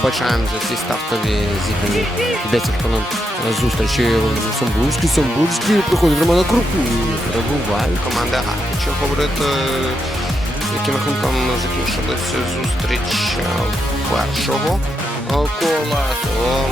вбачаємо за ці стартові зіграні. Йдеться про нам зустрічі Самбурський, Самбурський, приходить Романа Крупу. Перебуває команда Гатича. Говорити, яким рахунком закінчилася зустріч е, першого е, кола, то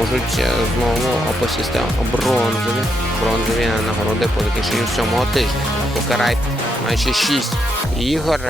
можуть е, знову опосісти бронзові, бронзові нагороди по закінченню сьомого тижня. Покарай майже шість ігор.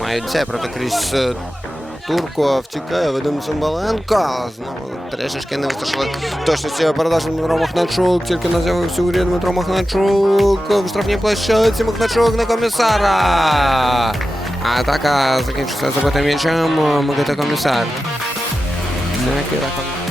Мають це проти крізь е, Турко втікає Вадим Цимбаленко. Знову трішечки не вистачило точності передачі Дмитро Махначук. Тільки на з'явився у грі Дмитро Махначук. В штрафній площадці Махначук на комісара. Атака закінчиться забитим м'ячем. Микита комісар. Микита комісар.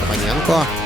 Сабаненко.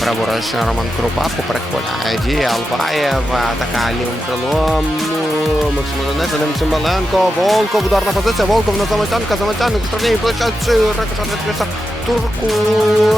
Праворуч Роман Крупа поперек поля. Дія Албаєв. Така лівим крилом. Ну, Максим Донець, Вадим Цимбаленко. Волков. Ударна позиція. Волков на Замостянка. Замостянок у штрафній площадці. Рикошет від. Турку.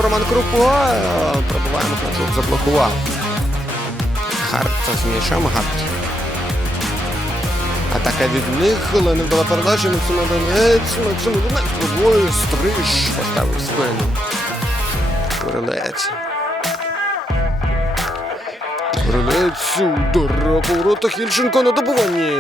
Роман Крупа. Пробуваємо. Махначук заблокував. Гарт з м'ячем. Гарт. Атака від них, але не вдала передача. Максим Донець. Максим Донець пробує. Стриж. Поставив спину. Крилець. Крилець, удар по воротах Ільченко на добуванні.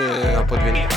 Подвійні.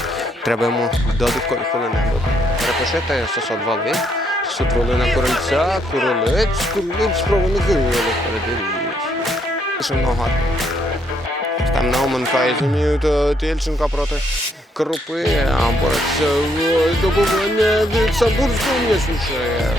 Треба йому додаткові хвилини. Перепишити 600 вали. 600 вали на корольця. Королець, королець справа не гинуло. Передивіться. Много. Там Науменко і зуміють Тільченко проти Крупи, а бореться ой, добування від Самбурського.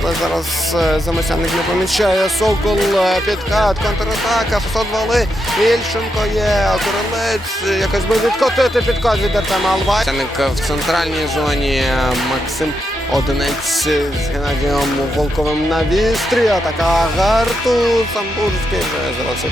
Але зараз е, Замесяник не помічає. Сокол, е, підкат, контратака, 600 вали. Ільченко є, Королець, якось би відкотити підкат від Артема Алва. Замесяник в центральній зоні, е, Максим Одинець з Геннадієм Волковим на вістрі. Атака Гарту. Самбурський вже зараз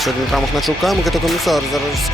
що Дмитра Махначука. Микита комісар зараз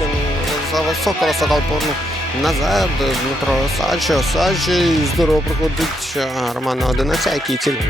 Сокола. Сокол повернув назад. Дмитро Осадчий. Осадчий. Здорово проходить Романа Одинеця, який тільки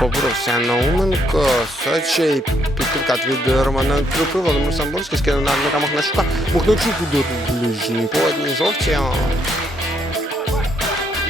поборовся Науменко. Осадчий. Під підкат від Романа Крупи. Володимир Самбурський скинув на Дмитра Махначука. Махначук удар ближній. По одній жовті.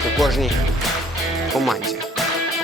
у кожній команді.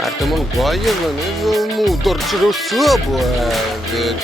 Артем Албаєв винизив ну, удар через себе від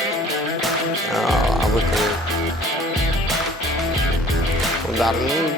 а, виконав Ну,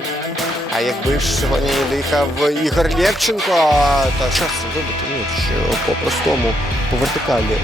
а якби ж сьогодні не доїхав Ігор Лєвченко, то час вибити ніч по-простому по вертикалі.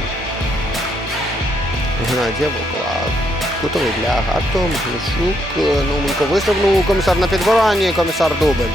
Геннадія Волкова. Готовий для Гату, Глушук, Науменко вистрибнув, комісар на підбиранні, комісар Дубель.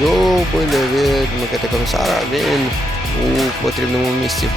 Дубль від Микити Комісара. Він у потрібному місці.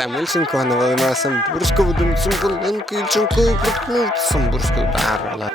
Артем Ільченко на Володимира Самбурського, Вадим Цимбаленко, Ільченко крикнув Самбурський удар, але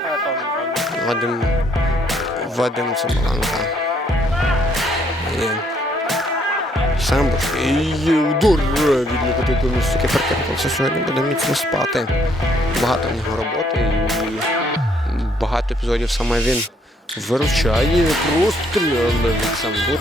Вадим, Вадим Цимбаленко. І Самбурський і удар від Микити Комісуки. Перекритився сьогодні буде міцно спати. Багато в нього роботи і багато епізодів саме він виручає простріли від Самбур.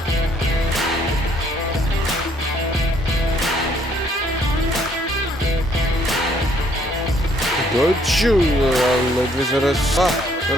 Ледве зараз.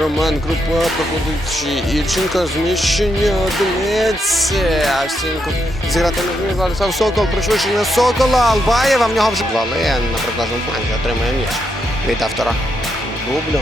Роман Крупа проходить Ільченко, зміщення одиниць. Авсінко зіграти не зміг Владислав Сокол, пришвидшення Сокола, Албаєва, в нього вже вали на продажному фланзі, отримує м'яч від автора дублю.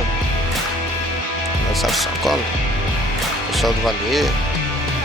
Владислав Сокол. Писав валі.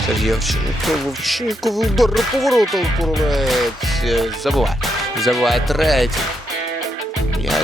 Сергій Овчинко, Вовчинко, удар поворотом Куровець. Забуває. Забуває третій.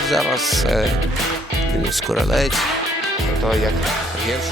Зараз Денис Королець. То як гірш.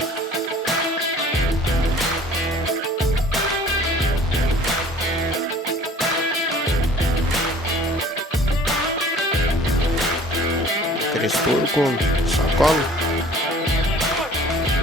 Крізь турку.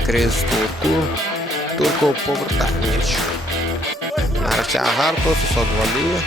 Крізь турку. Турку повертає м'яч. Нарця Гарту, 600 валіє.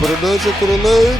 Передача Королець.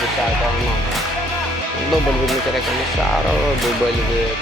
Букай давно. Дубль від Миколя Комісару, дубль від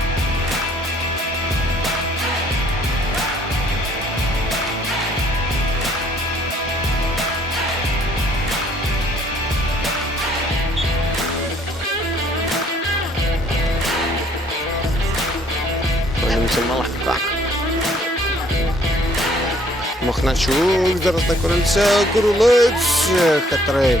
Мохначук, зараз на корольця, королець, хетрик.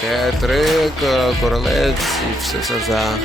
Хетрик, королець і все це за.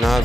На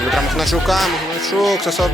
Дмитра Махначука, Махначук, Сосад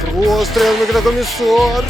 простріл Микита Комісар.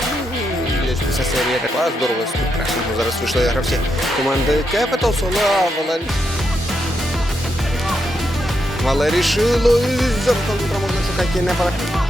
Є після серії така здорово співпрацюємо. Зараз вийшли гравці команди Capital, Сола, Валерій. Валерій Шило і там Дмитра який не переграє.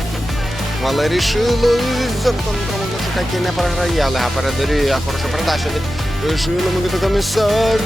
Валерій Шило і Дмитра Махначука, який не переграє, але передоріє хороша передача від Шило Микита Комісар.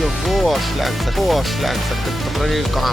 Його шлях, його шлях, це Петрика.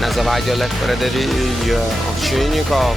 На заваді Олег передоріє Овчинніков.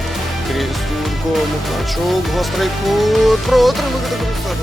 Крістурко, Мухачук, гострий кут, проти Микита Комісар.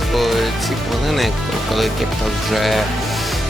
Ці хвилини, коли Кепітал вже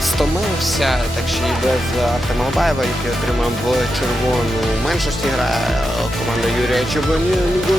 стомився, так ще й без Артема Абаєва, який отримав червону меншості грає команда Юрія Чебанінга.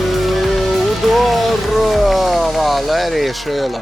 Удар! Валерій Шило.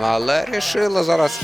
Валерій Шило зараз